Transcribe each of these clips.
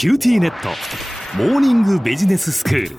QTnet。モーニングビジネススクール。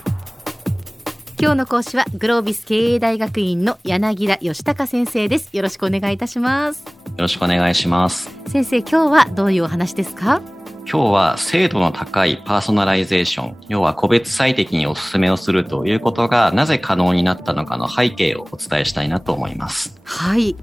今日の講師はグロービス経営大学院の柳田義孝先生です。よろしくお願いいたします。よろしくお願いします。先生今日はどういうお話ですか？今日は精度の高いパーソナライゼーション、要は個別最適にお勧めをするということがなぜ可能になったのかの背景をお伝えしたいなと思います。はい。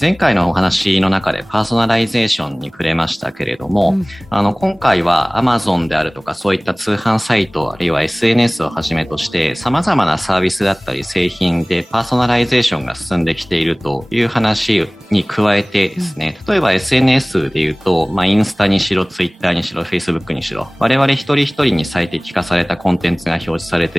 前回のお話の中でパーソナライゼーションに触れましたけれども、うん、あの、今回は Amazon であるとかそういった通販サイト、あるいは SNS をはじめとして様々なサービスだったり製品でパーソナライゼーションが進んできているという話に加えてですね、例えば SNS で言うと、まあ、インスタにしろ、ツイッターにしろ、Facebook にしろ、我々一人一人に最適化されたコンテンツが表示されて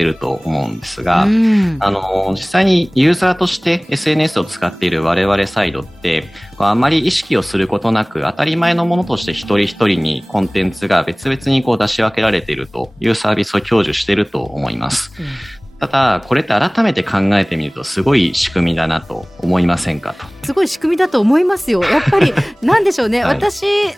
いると思うんですが、うん、あの、実際にユーザーとして SNS を使っている我々サイドって、あまり意識をすることなく、当たり前のものとして一人一人にコンテンツが別々にこう出し分けられているというサービスを享受していると思います。うんただ、これって改めて考えてみると、すごい仕組みだなと思いませんかと。すごい仕組みだと思いますよ。やっぱり、なんでしょうね、はい、私、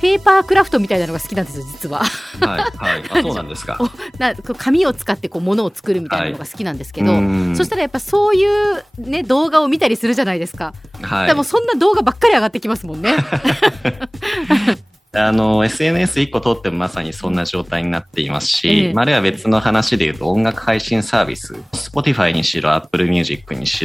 ペーパークラフトみたいなのが好きなんですよ、実は。はい、はい、あ、そうなんですか。な紙を使ってこう物を作るみたいなのが好きなんですけど、はい、そしたらやっぱそういうね動画を見たりするじゃないですか。はい、でもそんな動画ばっかり上がってきますもんね。あの、SNS1 個通ってもまさにそんな状態になっていますし、ええ、あるいは別の話で言うと音楽配信サービス、Spotify にしろ、Apple Music にし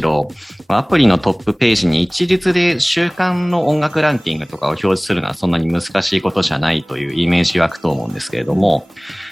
ろ、アプリのトップページに一律で週間の音楽ランキングとかを表示するのはそんなに難しいことじゃないというイメージ湧くと思うんですけれども、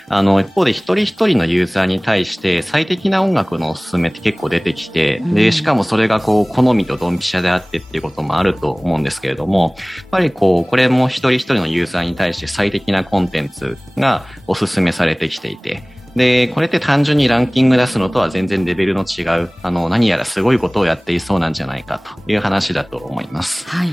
あの、一方で一人一人のユーザーに対して最適な音楽のおすすめって結構出てきて、で、しかもそれがこう、好みとドンピシャであってっていうこともあると思うんですけれども、やっぱりこう、これも一人一人のユーザーに対して最適なコンテンツがおすすめされてきていて、で、これって単純にランキング出すのとは全然レベルの違う、あの、何やらすごいことをやっていそうなんじゃないかという話だと思います。はい。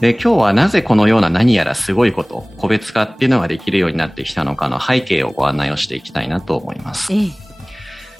で、今日はなぜこのような何やらすごいこと、個別化っていうのができるようになってきたのかの背景をご案内をしていきたいなと思います。え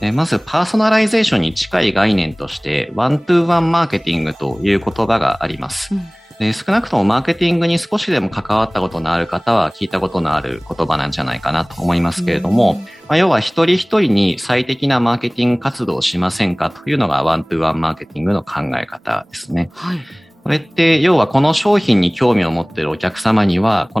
え、まず、パーソナライゼーションに近い概念として、ワントゥーワンマーケティングという言葉があります。うんで少なくともマーケティングに少しでも関わったことのある方は聞いたことのある言葉なんじゃないかなと思いますけれども、うん、まあ、要は一人一人に最適なマーケティング活動をしませんかというのがワントゥーワンマーケティングの考え方ですね。はいこれって、要はこの商品に興味を持っているお客様には、こ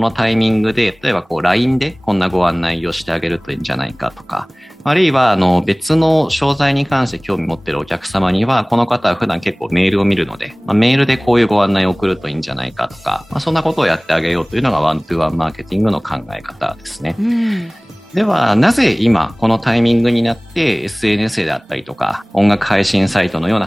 のタイミングで、例えばこう LINE でこんなご案内をしてあげるといいんじゃないかとか、あるいはあの別の商材に関して興味を持っているお客様には、この方は普段結構メールを見るので、まあ、メールでこういうご案内を送るといいんじゃないかとか、まあ、そんなことをやってあげようというのがワントゥーワンマーケティングの考え方ですね。うんでは、なぜ今、このタイミングになって SNS であったりとか、音楽配信サイトのような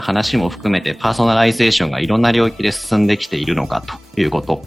話も含めてパーソナライゼーションがいろんな領域で進んできているのかということ。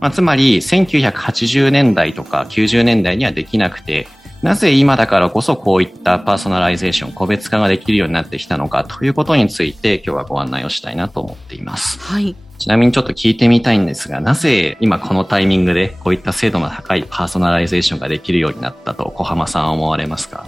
まあ、つまり、1980年代とか90年代にはできなくて、なぜ今だからこそこういったパーソナライゼーション、個別化ができるようになってきたのかということについて今日はご案内をしたいなと思っています。はい。ちなみにちょっと聞いてみたいんですが、なぜ今このタイミングでこういった精度の高いパーソナライゼーションができるようになったと小浜さんは思われますか？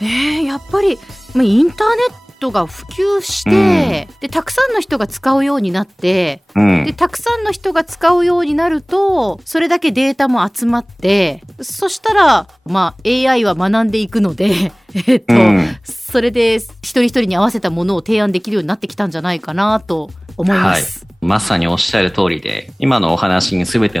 えー、やっぱり、まあ、インターネットが普及して、うん、でたくさんの人が使うようになって、うん、でたくさんの人が使うようになるとそれだけデータも集まってそしたら、まあ、AI は学んでいくので、えっと、うん、それで一人一人に合わせたものを提案できるようになってきたんじゃないかなと思います。はい、まさにおっしゃる通りで、今のお話に全て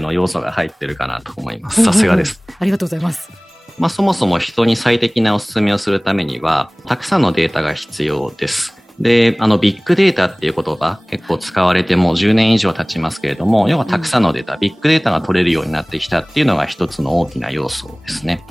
の要素が入ってるかなと思います。さすがです。ありがとうございます。まあ、そもそも人に最適なおすすめをするためには、たくさんのデータが必要です。で、あの、ビッグデータっていう言葉結構使われてもう10年以上経ちますけれども、要はたくさんのデータ、うん、ビッグデータが取れるようになってきたっていうのが一つの大きな要素ですね。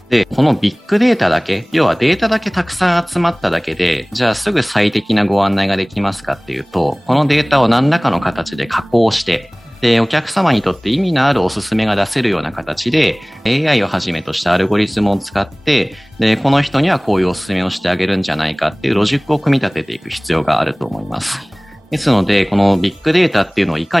で、このビッグデータだけ、要はデータだけたくさん集まっただけで、じゃあすぐ最適なご案内ができますかっていうと、このデータを何らかの形で加工して、で、お客様にとって意味のあるおすすめが出せるような形で、AI をはじめとしたアルゴリズムを使って、で、この人にはこういうおすすめをしてあげるんじゃないかっていうロジックを組み立てていく必要があると思います。ですので、このビッグデータっていうのをいか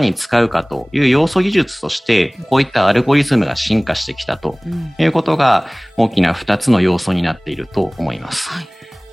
に使うかという要素技術として、こういったアルゴリズムが進化してきたということが大きな2つの要素になっていると思います。はい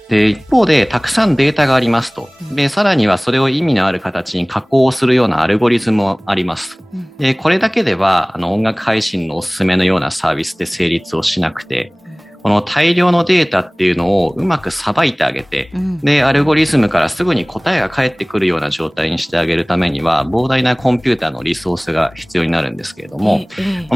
で、一方で、たくさんデータがありますと。で、さらにはそれを意味のある形に加工するようなアルゴリズムもあります。で、これだけでは、あの、音楽配信のおすすめのようなサービスで成立をしなくて、この大量のデータっていうのをうまくさばいてあげて、うん、で、アルゴリズムからすぐに答えが返ってくるような状態にしてあげるためには、膨大なコンピューターのリソースが必要になるんですけれども、こ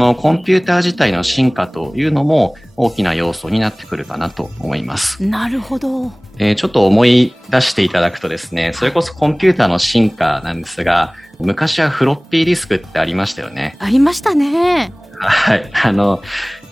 のコンピューター自体の進化というのも大きな要素になってくるかなと思います。なるほど。えー、ちょっと思い出していただくとですね、それこそコンピューターの進化なんですが、昔はフロッピーディスクってありましたよね。ありましたね。はい。あの、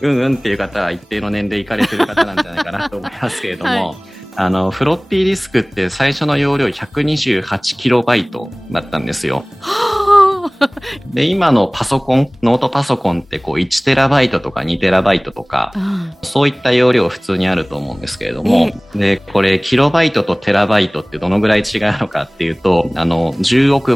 うんうんっていう方は一定の年齢いかれてる方なんじゃないかなと思いますけれども、はい、あの、フロッピーディスクって最初の容量128キロバイトだったんですよ。で、今のパソコン、ノートパソコンってこう1テラバイトとか2テラバイトとか、うん、そういった容量普通にあると思うんですけれども、えー、で、これキロバイトとテラバイトってどのぐらい違うのかっていうと、あの、10億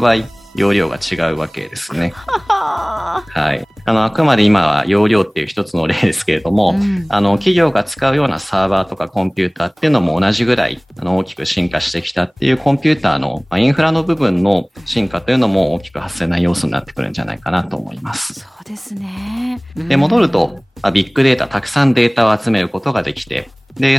倍容量が違うわけですね。はい。あの、あくまで今は容量っていう一つの例ですけれども、うん、あの、企業が使うようなサーバーとかコンピューターっていうのも同じぐらい、あの、大きく進化してきたっていうコンピューターの、まあ、インフラの部分の進化というのも大きく発生な要素になってくるんじゃないかなと思います。そうですね。で、戻ると、まあ、ビッグデータ、たくさんデータを集めることができて、で、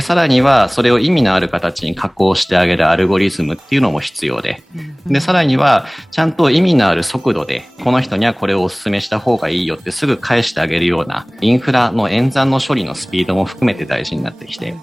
さらにはそれを意味のある形に加工してあげるアルゴリズムっていうのも必要で、で、さらにはちゃんと意味のある速度で、この人にはこれをお勧めした方がいいよってすぐ返してあげるようなインフラの演算の処理のスピードも含めて大事になってきて、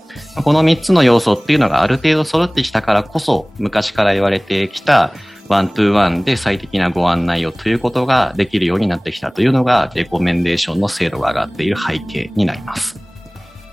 この3つの要素っていうのがある程度揃ってきたからこそ、昔から言われてきたワントゥーワンで最適なご案内をということができるようになってきたというのが、レコメンデーションの精度が上がっている背景になります。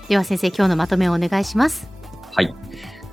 では先生、今日のまとめをお願いします。はい。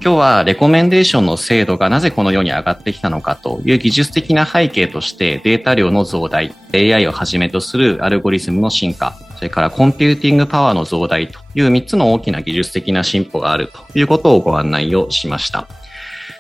今日はレコメンデーションの精度がなぜこのように上がってきたのかという技術的な背景としてデータ量の増大、AI をはじめとするアルゴリズムの進化、それからコンピューティングパワーの増大という3つの大きな技術的な進歩があるということをご案内をしました。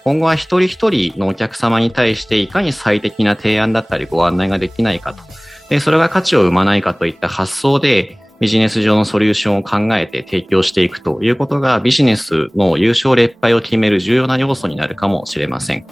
今後は一人一人のお客様に対していかに最適な提案だったりご案内ができないかと、でそれが価値を生まないかといった発想でビジネス上のソリューションを考えて提供していくということがビジネスの優勝劣敗を決める重要な要素になるかもしれません。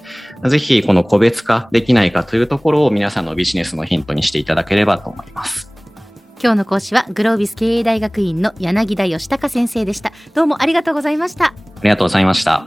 ぜひこの個別化できないかというところを皆さんのビジネスのヒントにしていただければと思います。今日の講師はグロービス経営大学院の柳田義孝先生でした。どうもありがとうございました。ありがとうございました。